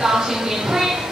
launching in print.